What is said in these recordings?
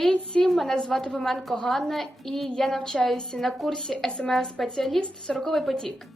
Привіт! Мене звати Воменко Ганна і я навчаюся на курсі SMM спеціаліст 40 потік.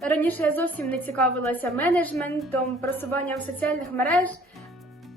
Раніше я зовсім не цікавилася менеджментом, просуванням соціальних мереж.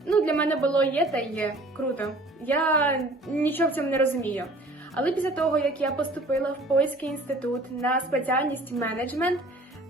Ну, для мене було є та є круто. Я нічого в цьому не розумію. Але після того, як я поступила в Польський інститут на спеціальність менеджмент,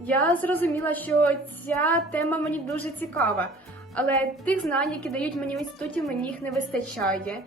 я зрозуміла, що ця тема мені дуже цікава. Але тих знань, які дають мені в інституті, мені їх не вистачає.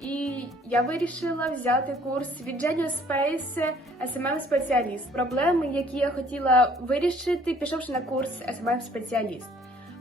І я вирішила взяти курс від Genius Space SMM спеціаліст. Проблеми, які я хотіла вирішити, пішовши на курс SMM спеціаліст.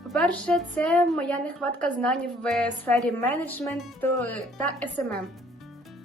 По-перше, це моя нехватка знань в сфері менеджменту та SMM.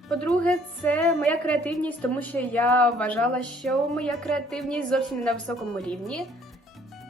По-друге, це моя креативність, тому що я вважала, що моя креативність зовсім не на високому рівні.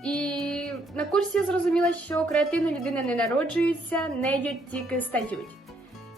І на курсі я зрозуміла, що креативна людина не народжується, нею тільки стають.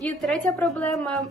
І третя проблема,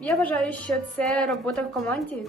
я вважаю, що це робота в команді,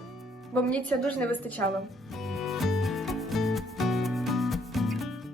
бо мені цього дуже не вистачало.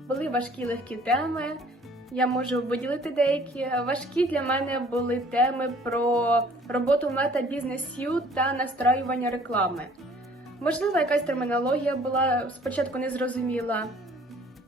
Були важкі легкі теми. Я можу виділити деякі. Важкі для мене були теми про роботу Business U та настраювання реклами. Можливо, якась термінологія була спочатку незрозуміла.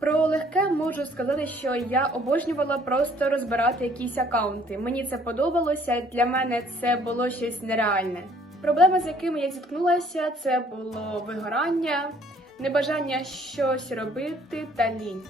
Про легке можу сказати, що я обожнювала просто розбирати якісь акаунти. Мені це подобалося, для мене це було щось нереальне. Проблеми, з якими я зіткнулася, це було вигорання, небажання щось робити та лінь.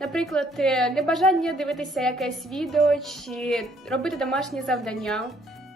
Наприклад, е, небажання дивитися якесь відео, чи робити домашні завдання,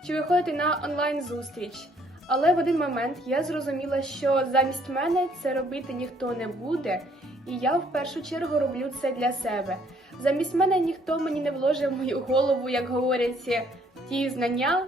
чи виходити на онлайн зустріч. Але в один момент я зрозуміла, що замість мене це робити ніхто не буде, і я в першу чергу роблю це для себе. Замість мене ніхто мені не вложив в мою голову, як говорять, ті знання,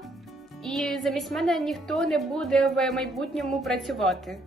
і замість мене ніхто не буде в майбутньому працювати.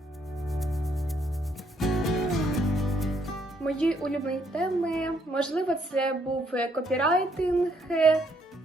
Мої улюблені теми, можливо, це був копірайтинг,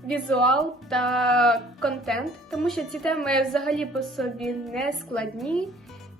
візуал та контент, тому що ці теми взагалі по собі не складні.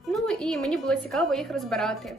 Ну і мені було цікаво їх розбирати.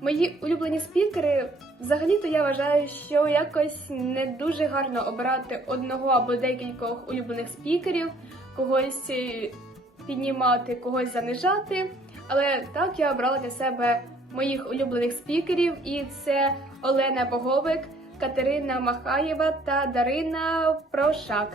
Мої улюблені спікери, взагалі-то я вважаю, що якось не дуже гарно обирати одного або декількох улюблених спікерів, когось е, піднімати, когось занижати. Але так я обрала для себе моїх улюблених спікерів, і це Олена Боговик, Катерина Махаєва та Дарина Прошак.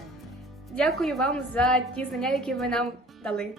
Дякую вам за ті знання, які ви нам дали.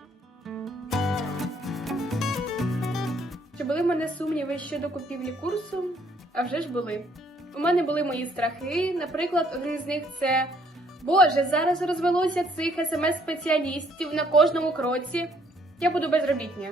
Чи були в мене сумніви щодо купівлі курсу? А вже ж були. У мене були мої страхи. Наприклад, один з них це Боже, зараз розвелося цих смс-спеціалістів на кожному кроці. Я буду безробітня.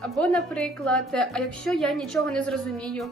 Або, наприклад, а якщо я нічого не зрозумію,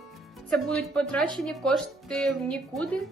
це будуть потрачені кошти в нікуди.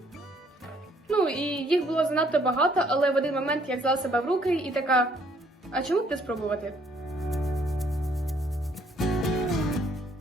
Ну і їх було занадто багато, але в один момент я взяла себе в руки і така: а чому б не спробувати?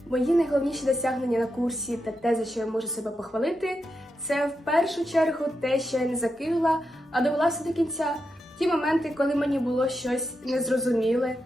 Мої найголовніші досягнення на курсі та те, за що я можу себе похвалити, це в першу чергу те, що я не закинула, а довела все до кінця. Ті моменти, коли мені було щось незрозуміле,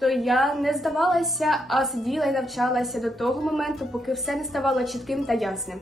то я не здавалася, а сиділа і навчалася до того моменту, поки все не ставало чітким та ясним.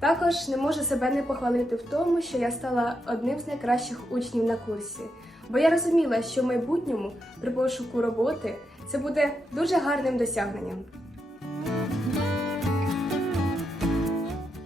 Також не можу себе не похвалити в тому, що я стала одним з найкращих учнів на курсі, бо я розуміла, що в майбутньому при пошуку роботи це буде дуже гарним досягненням.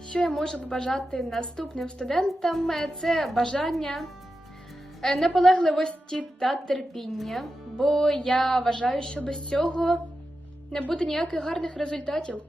Що я можу побажати наступним студентам? Це бажання наполегливості та терпіння, бо я вважаю, що без цього не буде ніяких гарних результатів.